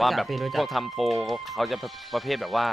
ว่าแบบพี่รู้จัก พวกทำโปรเขาจะประเภทแบบว่า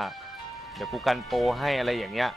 เดี๋ยวกูกันโปรให้อะไรอย่างเงี้ย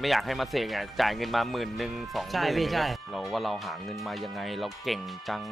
ไม่อยากให้มาเสกอะจ่ายเงินมาหมื่นหนึ่งสองหใช่มื่นพี่ใช่ เราว่าเราหาเงินมายังไง เราเก่งจัง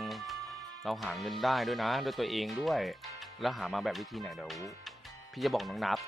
เราหาเงินได้ด้วยนะ ด้วยตัวเองด้วย แล้วหามาแบบวิธีไหนเดี๋ยวพี่จะบอกน้องนับ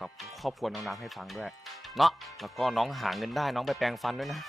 กับครอบครัวน้องนับให้ฟังด้วย เนาะแล้วก็น้องหาเงินได้น้องไปแปลงฟันด้วยนะ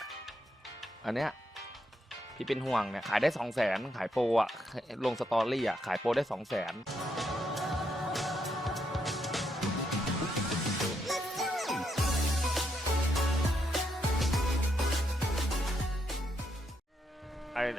อันเนี้ยพี่เป็นห่วงเนี่ยขายได้สองแสนขายโปรอะลงสตอรี่อะขายโปรได้สองแสน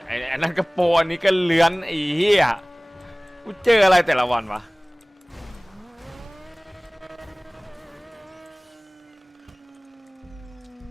ไอ้ไอ้นั่นกระโปรงอันนี้ก็เลื้อนไอ้เหี้ยกูเจออะไรแต่ละวันวะ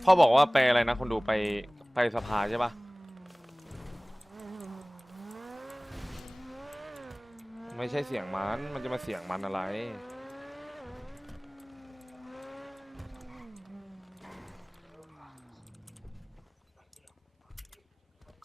พ่อบอกว่าไปอะไรนะคนดูไปไปสภาใช่ปะไม่ใช่เสียงมัน มันจะมาเสียงมันอะไร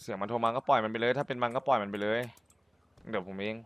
สียงมันโทรมาก็ปล่อยมันไปเลย ถ้าเป็นมันก็ปล่อยมันไปเลย เดี๋ยวผมเอง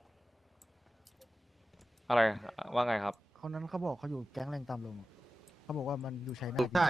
อะไรว่าไงครับ คนนั้นเขาบอกเขาอยู่แก๊งแรงตามลงเขาบอกว่ามันอยู่ชัยนาทใช่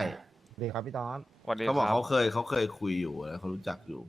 ดีครับพี่ตอนสวัสดีเขาบอกครับเขาเคยเขาเคยคุยอยู่แล้วเขารู้จักอยู่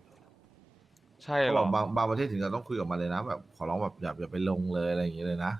ใช่เขาเหรบออกบางบางประเทศถึงกับต้องคุยกับมันเลยนะแบบขอร้องแบบอย่าอย่าไปลงเลยอะไรอย่างเงี้ยเลยนะ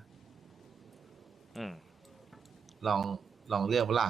อืมลองลองเรียกเวล่ะ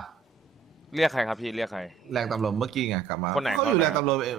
เรียกใครครับพี่เรียกใคร แรงตำรวจเมื่อกี้ไงกลับมาคนไหนเขาอยู่คนไหนแรงตำรวจเอง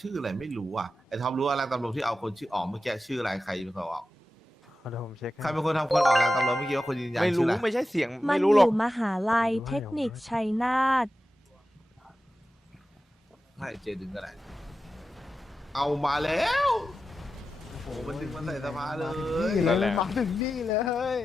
ชื่ออะไรไม่รู้อะไอ้ทอมรู้ว่าแรงตำรวจที่เอาคนชื่อออกเมื่อกี้ชื่ออะไรใครเป็นคนออกเดี๋ยวผมเช็คให้ใครเป็นคนทำคนออกแรงตำรวจเมื่อกี้ว่าคนยืนยันไม่ชื่รู้ออะไรไม่ใช่เสียงมันไม่อรู้หรอกยู่มหาลัยเทคนิคชัยนาท ให้เจดึงก็ได้เอามาแล้วโอ้โหมันดึงมันใส่สภาเลย นี่นั่เลนแหยละมาถึงนี่เลยเฮ้ย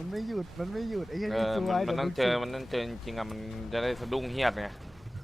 มันไม่หยุด มันไม่หยุดไอ้เหี้ยเอนี่อสมัวนยมันดี๋ยวต้องดูเจอสิมันต้องเจอจริงๆอะมันจะได้สะดุ้งเฮียดไง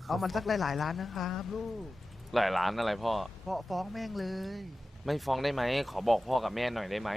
เอามันสักหลายๆล้านนะครับลูกหลายล้านอะไรพ่อ เพราะฟ้องแม่งเลย ไม่ฟ้องได้ไหม ขอบอกพ่อกับแม่หน่อยได้ไหม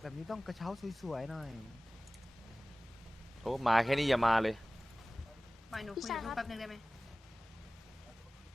แบบนี้ต้องกระเช้าสวยๆหน่อย โอ้มาแค่นี้อย่ามาเลย ปล่อยหนูพี่คุยชายกับครับลูกแป๊บนึงได้ไหม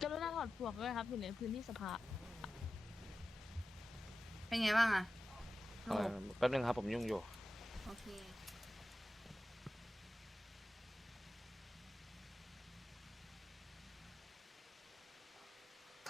กรุณาถอดพวกด้วยครับอยู่ในพื้นที่สภาเป็นไงบ้างอะ ลูกแป๊บนึงครับผมยุ่งอยู่ โอเค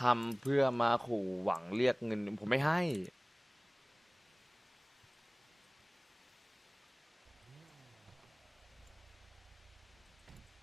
ทำเพื่อมาขู่หวังเรียกเงิน ผมไม่ให้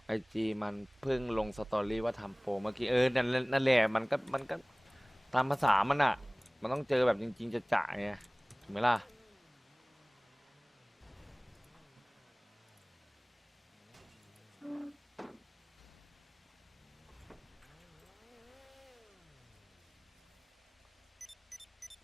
ไอจีมันเพิ่งลงสตอรี่ว่าทำโปรเมื่อกี้ เออ นั่นแหละนั่นแหละมันก็มันก็ตามภาษามันอะมันต้องเจอแบบจริง ๆจะจ่ายไงถูก ไหมล่ะ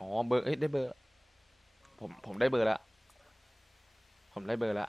อ๋อ เบอร์ เอ้ย ได้เบอร์ ผม ผมได้เบอร์แล้ว ผมได้เบอร์แล้ว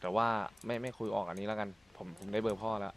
แต่ว่าไม่ ไม่คุยออกอันนี้แล้วกัน ผม ผมได้เบอร์พ่อแล้ว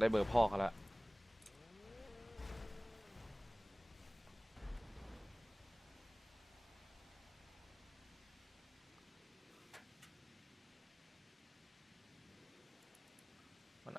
ได้เบอร์พ่อเขาแล้ว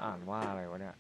อ่านว่าอะไรวะเนี่ย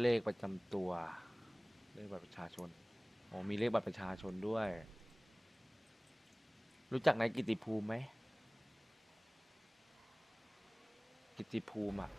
เลขประจำตัว เลขบัตรประชาชนโอ๋อมีเลขบัตรประชาชนด้วย รู้จักนายกิติภูมิไหม กิติภูมิอะ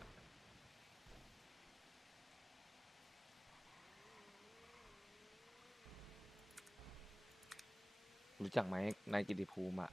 รู้จักไหมนายกิติภูมิอะ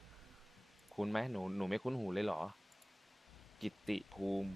คุ้นไหมหนูหนูไม่คุ้นหูเลยเหรอ กิติภูมิ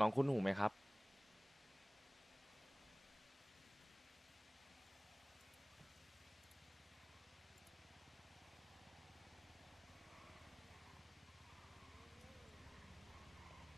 น้องคุ้นหูไหมครับ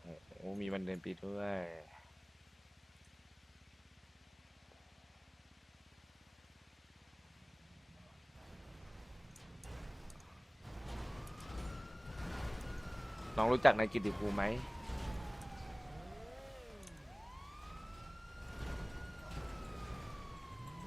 โอ้โหมีวันเดือนปีด้วย น้องรู้จักนายกิติภูมิไหม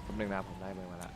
คนหนึ่งนะผมได้เบอร์มาแล้ว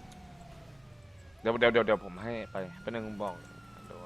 เดี๋ยวเดี๋ยวเดี๋ยวผมให้ไปเป็นหนึ่งบอกดู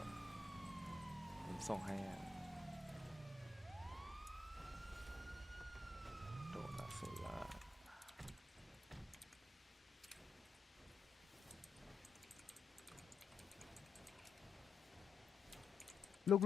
ผมส่งให้อะ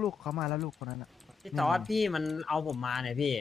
ลูกๆเขามาแล้วลูกคนนั้นอะ พี่ตอดพี่มันเอาผมมาเนี่ยพี่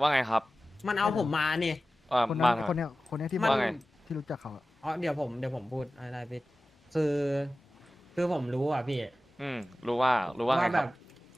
ว่าไงครับมันเอาผมมาเนี่ย เอ่อคนมานั้นคนเนี้ยคนเนี้ยที่ว่าไง ที่รู้จักเขาอะอ๋อเดี๋ยวผมเดี๋ยวผมพูดอะไรพี่คือ คือผมรู้อะพี่อืมรู้ว่ารู้ว่าไงคแบรับ บ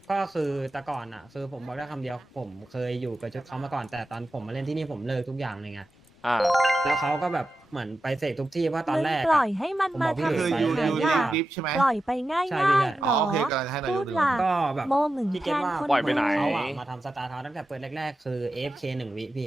ก็คือแต่ก่อนอะ คือผมบอกได้คำเดียวผมเคยอยู่กับชุดเขามาก่อนแต่ตอนผมมาเล่นที่นี่ผมเลิกทุกอย่างเลยไง อ่า แล้วเขาก็แบบเหมือนไปเสกทุกที่ว่าตอนมึงแรกปล่อะอยให้มันผมมาบอกพี่ ทำคือไปยูเรื่ยูอยเล่ๆนดิฟใช่ไหมปล่อยไปง่ายใช่พี่ง่ายใช่ หรอ๋ออโอเคกำลังจะให้นายพูกดดูล่ะก็แบบโมเหมึงพี่แทเก็ตนว่าคนปล่อยไปไหน เขาอะมาทำสตาร์ทาวน์ตั้งแต่เปิดแรกๆ คือ AFK หนึ่งวิพี่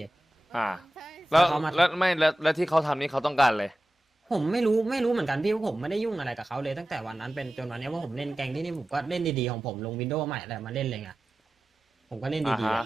อ่าแล้วเขามา แล้วไม่แล้วแล้วที่เขาทำนี่เขาต้องการเลย ผมไม่รู้ไม่รู้เหมือนกันพี่ว่าผมไม่ได้ยุ่งอะไรกับเขาเลยตั้งแต่วันนั้นเป็นจนวันนี้ว่าผมเล่นแกงที่นี่ผมก็เล่นดีๆของผมลงวินโดว์ใหม่แหละมาเล่นเลยไง ผมก็เล่นดีๆอ่าอะฮะ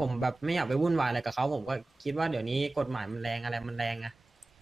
ผมแบบไม่อยากไปวุ่นวายอะไรกับเขาผมก็คิดว่าเดี๋ยวนี้กฎหมายมันแรงอะไรมันแรงไง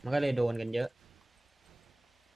มันก็เลยโดนกันเยอะ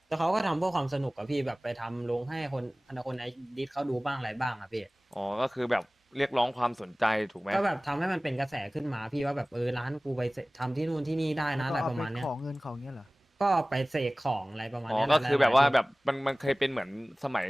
แต่เขาก็ทำเพื่อความสนุกกับพี่แบบไปทำลงให้คนอนาคนในดิสเขาดูบ้างอะไรบ้างอะพี่ อ๋อ ก็คือแบบเรียกร้องความสนใจถูกไหม ก็แบบทำให้มันเป็นกระแสขึ้นมาพี่ว่าแบบเออร้านกูไปเสทำที่นู่นที่นี่ได้นะอะไรแล้วก็ประมาณเนี้ยเอขอเงินเขาเงี้ยเหรอ ก็ไปเสกของอะไรประมาณอ๋อเนี้ยก็คือแบบว่าหลยๆแบบมันมันเคยเป็นเหมือนสมัย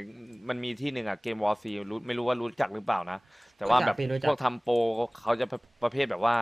มันมีที่หนึ่งอะเกมวอร์ซีรู้ไม่รู้ว่ารู้จักหรือเปล่านะ แต่ว่าแบบพวกทำโปรเขาจะประเภทแบบว่า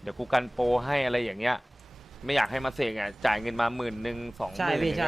เดี๋ยวกูกันโปรให้อะไรอย่างเงี้ย ไม่อยากให้มาเสกอะจ่ายเงินมาหมื่นหนึ่งสองหใช่มื่น พี่ใช่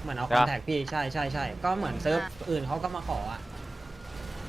เหมือนเอาคอนแทคพี่ใช่ใช่ใช่ก็เหมือนเซิร์ฟอื่นเขาก็มาขออะ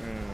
อืม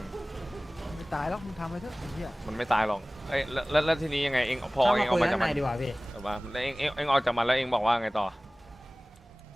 ไม่ตายแล้วมึงทำไปเถอะไอ้เหี้ยมันไม่ตายหรอกเอ้ยแล้วแล้วแล้วทีนี้ยังไงเองพอเข้าเอมางออคุกยมาข้าจากงในมันดีกว่าพี่ แต่ว่าแล้วเองเองเองออกจากมันแล้วเองบอกว่าไงต่อ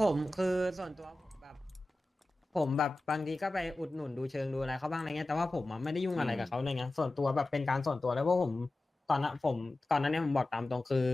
ผมคือส่วนตัวแบบ ผมแบบบางทีก็ไปอุดหนุนดูเชิงดูอะไรเขาบ้างอะไรเงี้ยแต่ว่าผมอะไม่ได้ยุ่งอะไรกับเขาเลยไงส่วนตัวแบบเป็นการส่วนตัวแล้วเพราะผมตอนนั้นผมก่อนหนั้นเนี่ยผมบอกตามตรงคือ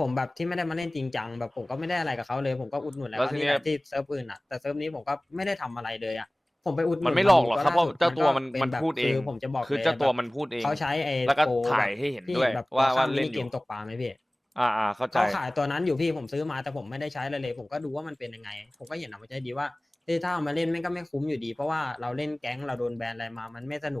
ผมแบบที่ไม่ได้มาเล่นจริงจังแบบผมก็ไม่ได้อะไรกับเขาเลย ผมก็อุดหนุนอะไรแล้วเขาทีนี่เนี้แหยละที่เซิร์ฟอื่นอะแต่เซิร์ฟนี้ผมก็ไม่ได้ทำอะไรเลยอะผมไปอุดหนุนมันไม่หลอกหรอกครับเพราะล่สุเจ้าตัวมันก็มันแบบพูดเองคือผมจะบอกคือลยเจ้าตัวแบบมันพูดเอง เขาใช้ไอ้แล้วก็โปรถ่ายแบบให้เห็นที่ด้วยแบบว่าว่าข้งเล่นมิอเกยู่มตกปลาไหมพี่ อ่าอ่าเข้าใจ เขาขายตัวนั้นอยู่พี่ผมซื้อมาแต่ผมไม่ได้ใช้เลยเลย ผมก็ดูว่ามันเป็นยังไง ผมก็เห็นออกมาใช้ดีว่าเอ้ยถ้าเอามาเล่นแม่งก็ไม่คุ้มอยู่ดี เพราะว่าเราเล่นแก๊งเราโดนแบนอะไรมามันไม่สนุ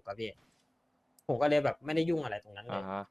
กอะพี่ผมก็เลยแบบไม่ได้ยุ่งอะไรตรงนั้นเลอ่ายฮะ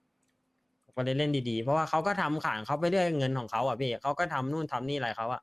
ผมก็เลยเล่นดีๆ เพราะว่าเขาก็ทำขายของเขาไปเรื่อยเงินของเขาอะพี่เขาก็ทำนู่นทำนี่อะไรเขาอะ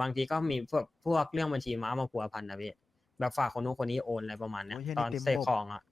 บางทีก็มีพวกพวกเรื่องบัญชีม้ามาพัวพันนะพี่แบบฝากคนนู้นคนนี้โอนอะไรประมาณเนี้ยโอ้ยเหี้ยตอนนี่เต็มเสกระบบ ของอะ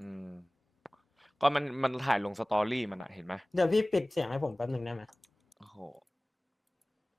อืม ก็มันมันถ่ายลงสตอรี่มันอะเห็นไหมเดี๋ยวพี่ปิดเสียงให้ผมแป๊บหนึ่งได้ไหมโอ้โห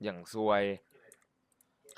อย่างซวย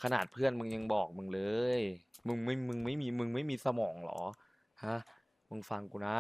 ขนาดเพื่อนมึงยังบอกมึงเลย มึงไม่มึงไม่มีมึงไม่มีสมองเหรอฮะมึงฟังกูนะ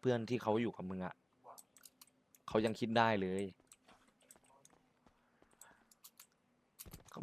เพื่อนที่เขาอยู่กับมึงอะเขายังคิดได้เลย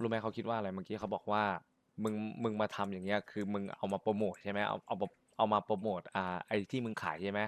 รู้ไหมเขาคิดว่าอะไรเมื่อกี้เขาบอกว่า มึงมึงมาทำอย่างเงี้ย คือมึงเอามาโปรโมทใช่ไหมเอาเอามา เอามาโปรโมทอ่าไอ้ที่มึงขายใช่ไหม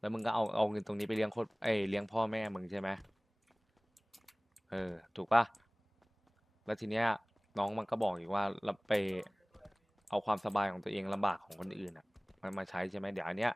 แล้วมึงก็เอาเอาเงินตรงนี้ไปเลี้ยงโคตรเอ้ยเลี้ยงพ่อแม่มึงใช่ไหมเออถูกปะแล้วทีเนี้ยน้องมันก็บอกอีกว่าเราไปเอาความสบายของตัวเองลำบากของคนอื่นอะมันมาใช้ใช่ไหมเดี๋ยวอันเนี้ย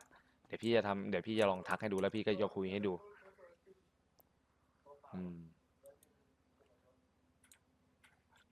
เดี๋ยวพี่จะทำเดี๋ยวพี่จะลองทักให้ดูแล้วพี่ก็จะคุยให้ดูอืม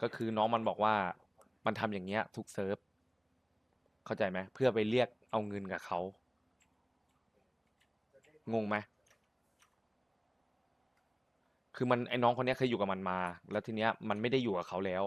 ก็คือน้องมันบอกว่ามันทำอย่างเงี้ยทุกเซิร์ฟ เข้าใจไหมเพื่อไปเรียกเอาเงินกับเขางงไหมคือมันไอ้น้องคนเนี้ยเคยอยู่กับมันมา แล้วทีเนี้ยมันไม่ได้อยู่กับเขาแล้ว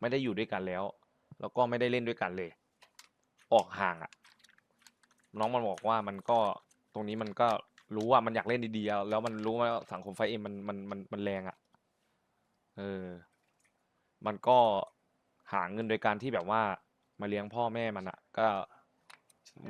ไม่ได้อยู่ด้วยกันแล้ว แล้วก็ไม่ได้เล่นด้วยกันเลย ออกห่างอะน้องมันบอกว่ามันก็ตรงนี้มันก็รู้ว่ามันอยากเล่นดีๆแล้วมันรู้ว่าสังคมไฟเอ็มมันมันมันมันแรงอะเออ มันก็หาเงินโดยการที่แบบว่า มาเลี้ยงพ่อแม่มันอะก็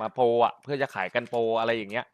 มาโปรอะเพื่อจะขายกันโปรอะไรอย่างเงี้ย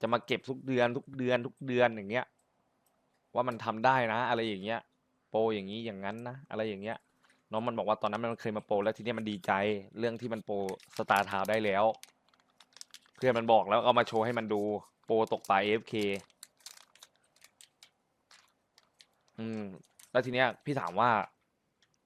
จะมาเก็บทุกเดือนทุกเดือนทุกเดือนอย่างเงี้ย ว่ามันทำได้นะ อะไรอย่างเงี้ย โปรอย่างนี้อย่างนั้นนะอะไรอย่างเงี้ยน้องมันบอกว่าตอนนั้นมันเคยมาโปรแล้วทีเนี้ยมันดีใจเรื่องที่มันโปรสตาร์ทาวได้แล้ว เพื่อนมันบอกแล้วเอามาโชว์ให้มันดูโปรตกปลา AFK อืม แล้วทีเนี้ยพี่ถามว่า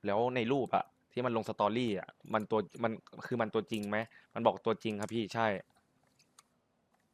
แล้วในรูปอะ ที่มันลงสตอรี่อะ มันตัวมันคือมันตัวจริงไหมมันบอกตัวจริงครับพี่ใช่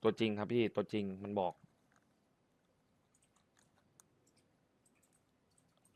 ตัวจริงครับพี่ตัวจริงมันบอก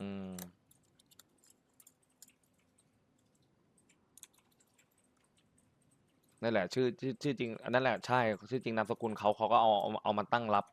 อืมนั่นแหละชื่อชื่อชื่อจริงอันนั่นแหละใช่ชื่อจริงนามสกุลเขาเขาก็เอาเอาเอามาตั้งรับ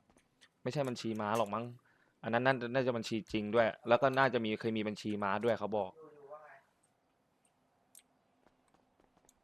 ไม่ใช่บัญชีม้าหรอกมั้งอันนั้นน่าน่าจะบัญชีจริงด้วย แล้วก็น่าจะมีเคยมีบัญชีม้าด้วยเขาบอก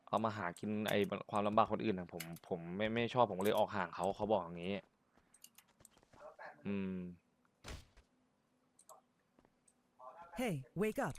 เอามาหากินไอความลำบากคนอื่นอะผมผมไม่ไม่ชอบผมก็เลยออกห่างเขาเขาบอกอย่างนี้ อืม Hey, wake up.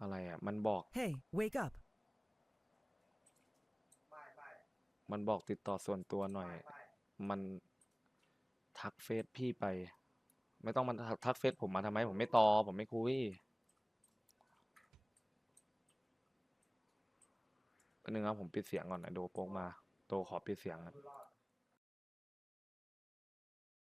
อะไรอะ มันบอก Hey, wake up. มันบอกติดต่อส่วนตัวหน่อย มันทักเฟซพี่ไป ไม่ต้องมาทักทกเฟซผมมาทำไม ผมไม่ตอบผมไม่คุยนึงครับผมปิดเสียงก่อนนะโดโปกมาโตขอปิดเสียงครับ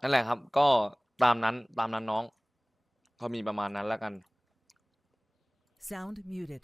นั่นแหละครับ ก็ตามนั้นตามนั้นน้อง ก็มีประมาณนั้นแล้วกัน Sound muted.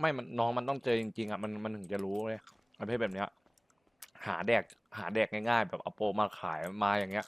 ไม่มันน้องมันต้องเจอจริงๆอะมันมันถึงจะรู้เลยประเภทแบบเนี้ย หาแดก หาแดกง่ายๆ แบบเอาโปรมาขายมาอย่างเงี้ย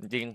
จริง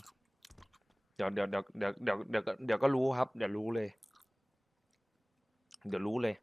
เดี๋ยวเดี๋ยวเดี๋ยวเดี๋ยวเดี๋ยวเดี๋ยวก็เดี๋ยวก็รู้ครับ เดี๋ยวรู้เลย เดี๋ยวรู้เลย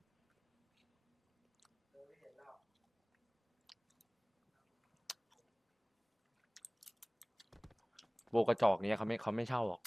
โบกระจอกเนี้ยเขาไม่เขาไม่เช่าหรอก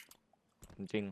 จริง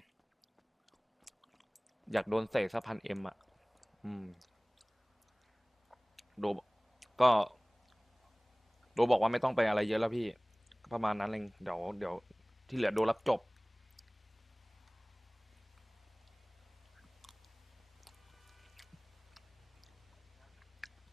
อยากโดนเสกสักพันเอ็มอะ อืม โดก็ โดบอกว่าไม่ต้องไปอะไรเยอะแล้วพี่ประมาณนั้นเองเดี๋ยวเดี๋ยวที่เหลือโดรับจบ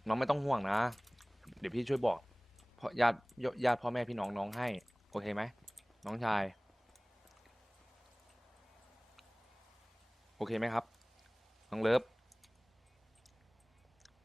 น้องไม่ต้องห่วงนะ เดี๋ยวพี่ช่วยบอกเพราะญาติญาติพ่อแม่พี่น้องน้องให้ โอเคไหมน้องชาย โอเคไหมครับน้องเลิฟ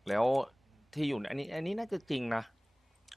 แล้วที่อยู่อันนี้ อันนี้น่าจะจริงนะ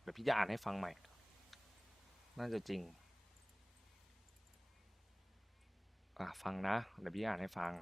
เดี๋ยวพี่จะอ่านให้ฟังใหม่ น่าจะจริง อะฟังนะ เดี๋ยวพี่อ่านให้ฟัง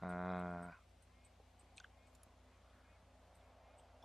อ่า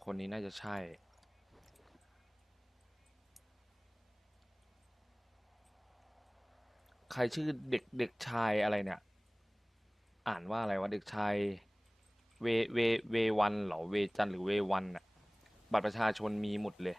คนนี้น่าจะใช่ใครชื่อเด็กเด็กชายอะไรเนี่ย อ่านว่าอะไรวะเด็กชาย เวเวเววันเหรอเวจันหรือเววันน่ะบัตรประชาชนมีหมดเลย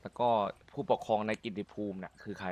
แล้วก็ผู้ปกครองในกิติภูมิน่ะคือใคร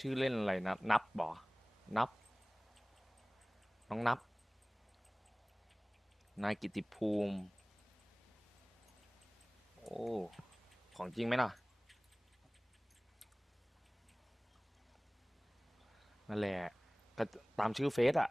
ชื่อเล่นอะไรนะนับบ่นับ น้องนับ นายกิติภูมิ โอ้ของจริงไหมน่ะนั่นแหละ ก็ตามชื่อเฟซอะ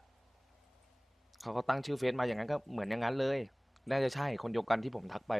เขาก็ตั้งชื่อเฟซมาอย่างนั้นก็เหมือนอย่างนั้นเลย น่าจะใช่คนเดียวกันที่ผมทักไป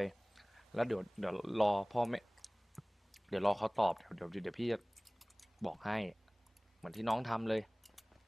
แล้วเดี๋ยวเดี๋ยวรอพ่อแม่เดี๋ยวรอเขาตอบเดี๋ยวเดี๋ยวเดี๋ยวพี่จะบอกให้ เหมือนที่น้องทำเลย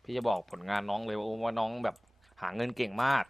พี่จะบอกผลงานน้องเลยว่าว่าน้องแบบหาเงินเก่งมาก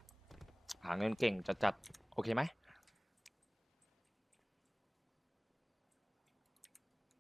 หาเงินเก่งจัดจัดๆโอเคไหม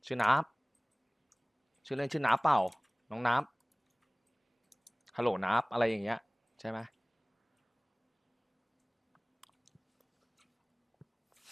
ชื่อนับชื่อเล่นชื่อนับเปล่า น้องนับ ฮัลโหลนับอะไรอย่างเงี้ยใช่ไหม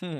ฮึ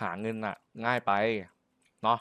หาเงินอะง่ายไป เนาะ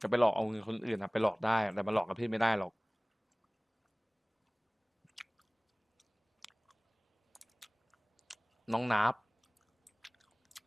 จะไปหลอกเอาเงินคนอื่นอะไปหลอกได้ แต่มาหลอกกับพี่ไม่ได้หรอก น้องนับ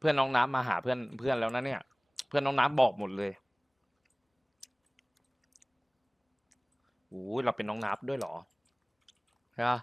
พื่อนน้องนับมาหาเพื่อนเพื่อนแล้วนะเนี่ย เพื่อนน้องนับบอกหมดเลยโอ้ยเราเป็นน้องนับด้วยเหรอใช่ปะ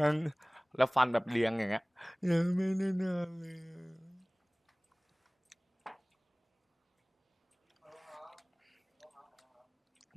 งั้นแล้วฟันแบบเรียงอย่างเงี้ยยังไม่ได้นอนเลย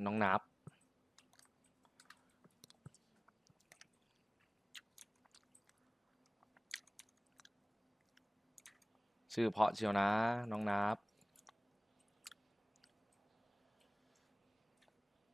น้องนับ ชื่อเพาะเชียวนะ น้องนับ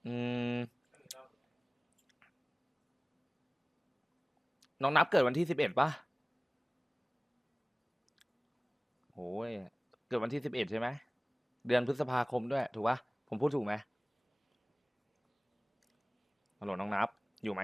อืม น้องนับเกิดวันที่สิบเอ็ดป่ะโอ้ยเกิดวันที่สิบเอ็ดใช่ไหม เดือนพฤษภาคมด้วย ถูกปะผมพูดถูกไหมฮัลโหลน้องนับ อยู่ไหม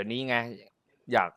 ดี๋ยวนี้ไงอยาก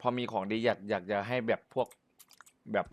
พอมีของดีอยากอยากจะให้แบบพวกแบบ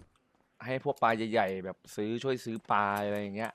ให้พวกปลาใหญ่ๆแบบซื้อช่วยซื้อปลาอะไรอย่างเงี้ย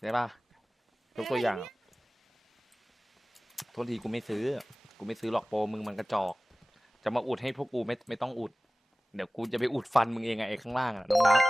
ได้ปะยกตัวอย่างโทษทีกูไม่ซื้อ กูไม่ซื้อหรอกโปรมึงมันกระจอก จะมาอุดให้พวกกูไม่ไม่ต้องอุด เดี๋ยวกูจะไปอุดฟันมึงเองไงไอ้ข้างล่างอะน้องนับ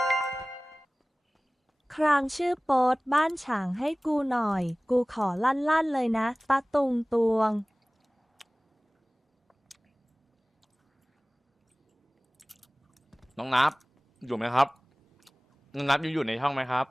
ครางชื่อโป๊ดบ้านฉางให้กูหน่อย กูขอลั่นลั่นๆเลยนะตาตุงตวง น้องนับอยู่ไหมครับน้องนับยังอยู่ในช่องไหมครับ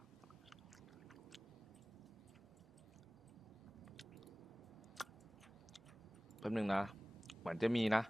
แป๊บนึงนะ เหมือนจะมีนะ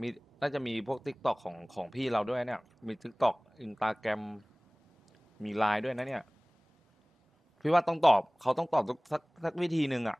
มีน่าจะมีพวก t ิ k t o k ของของพี่เราด้วยเนี่ย มี t ิ k t o k อินตาแกรมมีไลน์ด้วยนะเนี่ย พี่ว่าต้องตอบเขาต้องตอบสักสักวิธีหนึ่งอะ่ะ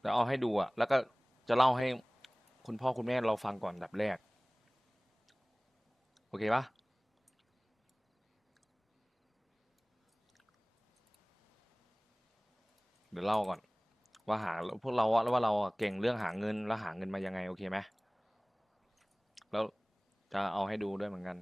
เดี๋ยวเอาให้ดูอะ่ะ แล้วก็จะเล่าให้ คุณพ่อคุณแม่เราฟังก่อนดับแรก โอเคปะเดี๋ยวเล่าก่อน ว่าหาพวกเราว่าเราเก่งเรื่องหาเงินแล้วหาเงินมายังไงโอเคไหมแล้วจะเอาให้ดูด้วยเหมือนกัน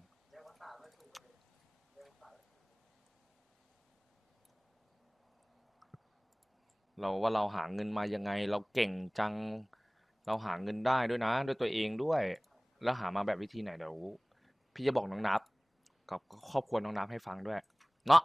เราว่าเราหาเงินมายังไง เราเก่งจัง เราหาเงินได้ด้วยนะ ด้วยตัวเองด้วย แล้วหามาแบบวิธีไหนเดี๋ยวพี่จะบอกน้องนับ กับครอบครัวน้องนับให้ฟังด้วย เนาะ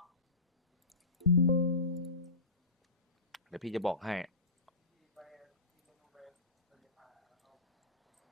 เดี๋ยวพี่จะบอกให้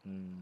อืม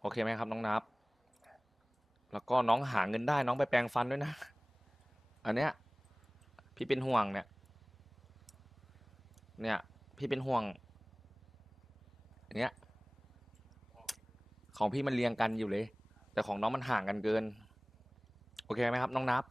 โอเคไหมครับน้องนับ แล้วก็น้องหาเงินได้น้องไปแปลงฟันด้วยนะ อันเนี้ย พี่เป็นห่วงเนี่ย เนี่ย พี่เป็นห่วงอันเนี้ย ของพี่มันเรียงกันอยู่เลย แต่ของน้องมันห่างกันเกิน โอเคไหมครับ น้องนับ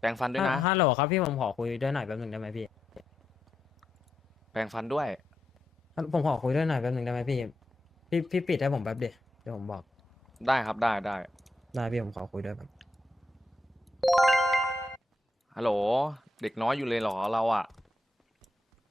แปรงฟันด้วยนะฮัลโหลครับพี่ผมขอคุยด้วยหน่อยแป๊บหนึ่งได้ไหมพี่ แปรงฟันด้วย ผมขอคุยด้วยหน่อยแป๊บหนึ่งได้ไหมพี่ พี่พี่ปิดให้ผมแป๊บเดียวเดี๋ยวผมบอกได้ครับได้ได้ได้พี่ผมขอคุยด้วยแบบฮัลโหล เด็กน้อยอยู่เลยเหรอเราอะ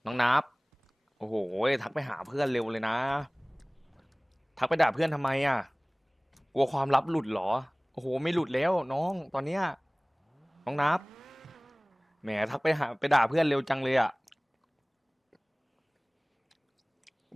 น้องนับ โอ้โหทักไปหาเพื่อนเร็วเลยนะ ทักไปด่าเพื่อนทำไมอะกลัวความลับหลุดเหรอ โอ้โห ไม่หลุดแล้วน้องตอนเนี้ยน้องนับ แหมทักไปหาไปด่าเพื่อนเร็วจังเลยอะ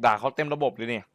ด่าเขาเต็มระบบเลยเนี่ย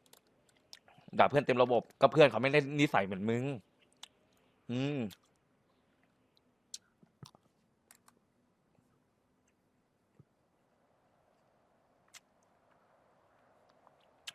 ด่าเพื่อนเต็มระบบ ก็เพื่อนเขาไม่ได้นิสัยเหมือนมึง อืม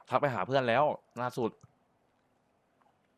ทักไปหาเพื่อนแล้วล่าสุด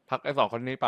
ทักไอ้สองคนนี้ไป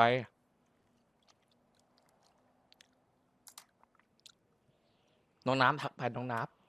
น้องน้ำทักไปน้องน้ำ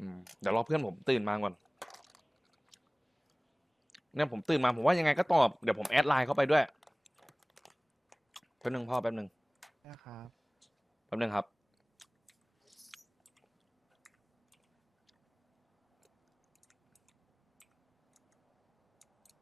อืมเดี๋ยวรอเพื่อนผมตื่นมาก่อน เนี่ยผมตื่นมาผมว่ายังไงก็ตอบ เดี๋ยวผมแอดไลน์เข้าไปด้วยแป๊บนึงพ่อแป๊บนึงนะครับแป๊บนึงครับ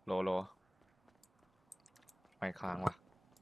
โลโลไม่ค้างว่ะ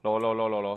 โลโลโลโลโล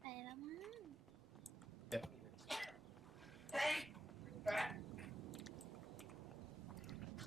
ไปแล้วมั้ง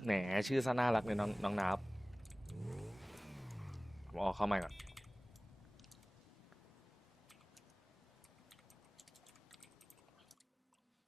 แหนชื่อซะน่ารักเลยน้องน้องนับผมออกเข้ามาก่อน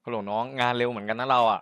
ฮัลโหลน้องงานเร็วเหมือนกันนะเราอะ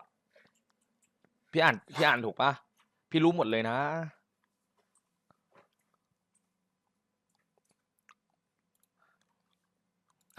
พี่อ่านพี่อ่านถูกปะ พี่รู้หมดเลยนะ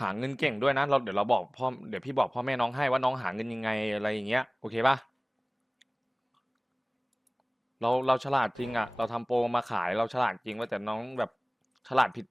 หาเงินเก่งด้วยนะ เราเดี๋ยวเราบอกพ่อเดี๋ยวพี่บอกพ่อแม่น้องให้ว่าน้องหาเงินยังไงอะไรอย่างเงี้ยโอเคปะเราเราฉลาดจริงอะเราทำโปรมาขายเราฉลาดจริงว่าแต่น้องแบบฉลาดผิด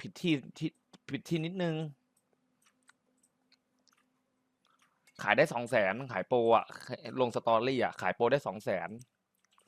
ผิดที่ที่ผิดที่นิดนึง ขายได้สองแสนขายโปรอะลงสตอรี่อะขายโปรได้สองแสน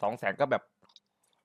สองแสนก็แบบ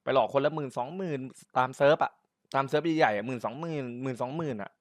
ไปหลอกคนละหมื่นสองหมื่นตามเซิร์ฟอะตามเซิร์ฟใหญ่ๆอะหมื่นสองหมื่นหมื่นสองหมื่นอะ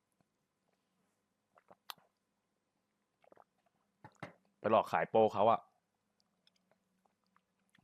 ไปหลอกขายโปรเขาอะ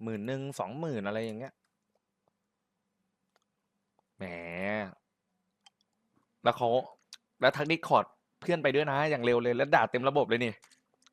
หมื่นหนึ่งสองหมื่นอะไรอย่างเงี้ยแหมแล้วเขาแล้วทักดิคอร์ดเพื่อนไปด้วยนะ อย่างเร็วเลยแล้วด่าเต็มระบบเลยนี่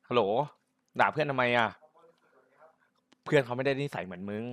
ฮัลโหลด่าเพื่อนทำไมอะ พื่อนเขาไม่ได้นิสัยเหมือนมึง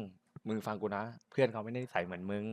มึงฟังกูนะ เพื่อนเขาไม่ได้นิสัยเหมือนมึง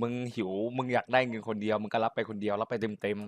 มึงหิว มึงอยากได้เงินคนเดียว มึงก็รับไปคนเดียว รับไปเต็มเต็ม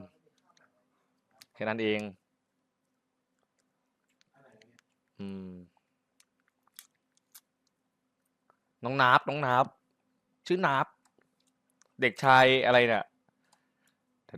แค่นั้นเอง อืม น้องนับ น้องนับ ชื่อนับ เด็กชายอะไรเนี่ย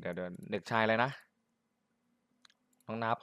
เดี๋ยวเดี๋ยวเด็กชายอะไรนะ น้องนับ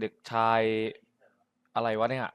เด็กชาย อะไรวะเนี่ย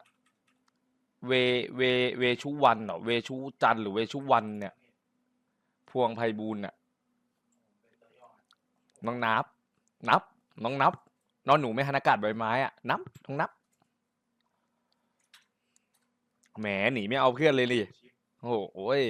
เว เว เวชุวันเหรอ เวชุจันทร์หรือเวชุวันเนี่ย พวงไพบูลย์น่ะ น้องนับ นับ น้องนับนอนหนูไม่หันอากาศใบไม้อะนับ น้องนับ แหมหนีไม่เอาเพื่อนเลยดิโอ้โหโอ้ย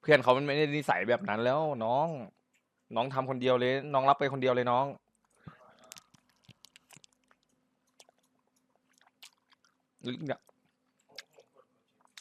เพื่อนเขามันไม่ได้นิสัยแบบนั้นแล้วน้อง น้องทำคนเดียวเลย น้องรับไปคนเดียวเลยน้อง แล้วอีกอย่าง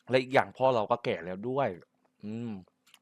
และอีกอย่างพ่อเราก็แก่แล้วด้วย อืม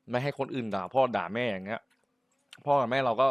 ไม่ให้คนอื่นด่า พ่อด่าแม่อย่างเงี้ย พ่อกับแม่เราก็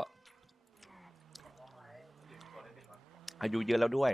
อายุเยอะแล้วด้วย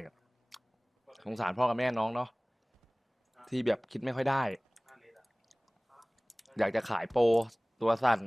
สงสารพ่อกับแม่น้องเนาะที่แบบคิดไม่ค่อยได้ อยากจะขายโปรตัวสั่น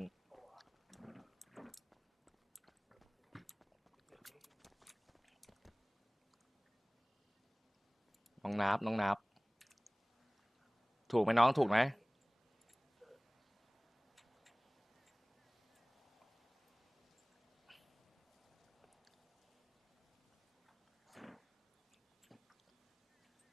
น้องนับน้องนับ ถูกไหมน้องถูกไหม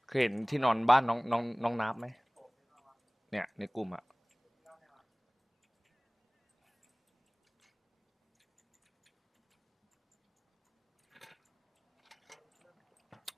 เคยเห็นที่นอนบ้านน้องน้องน้องนับไหมเนี่ย ในกลุ่มอะ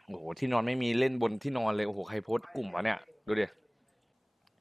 โอ้โหที่นอนไม่มีเล่นบนที่นอนเลย โอ้โห ใครโพสต์กลุ่มวะเนี่ย ดูดิ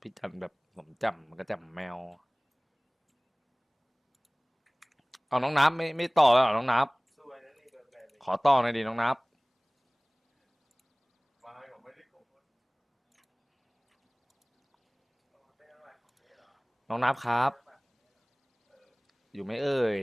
พี่จำแบบผมจำมันก็จำแมว เอาน้องนับไม่ไม่ต่อแล้วเหรอน้องนับ ขอต่อหน่อยดิน้องนับ น้องนับครับ อยู่ไหมเอ่ย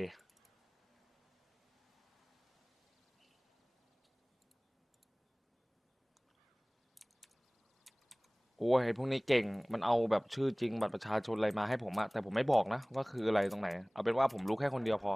โอ้ยไอ้พวกนี้เก่งมันเอาแบบชื่อจริงบัตรประชาชนอะไรมาให้ผมอะแต่ผมไม่บอกนะว่าคืออะไรตรงไหน เอาเป็นว่าผมรู้แค่คนเดียวพอ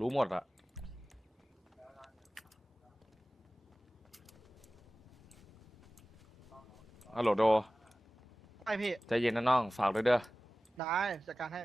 รู้หมดอะฮัลโหลโดไอพี่ ใจเย็นนะน้องฝากด้วยเด้อ ได้จัดการให้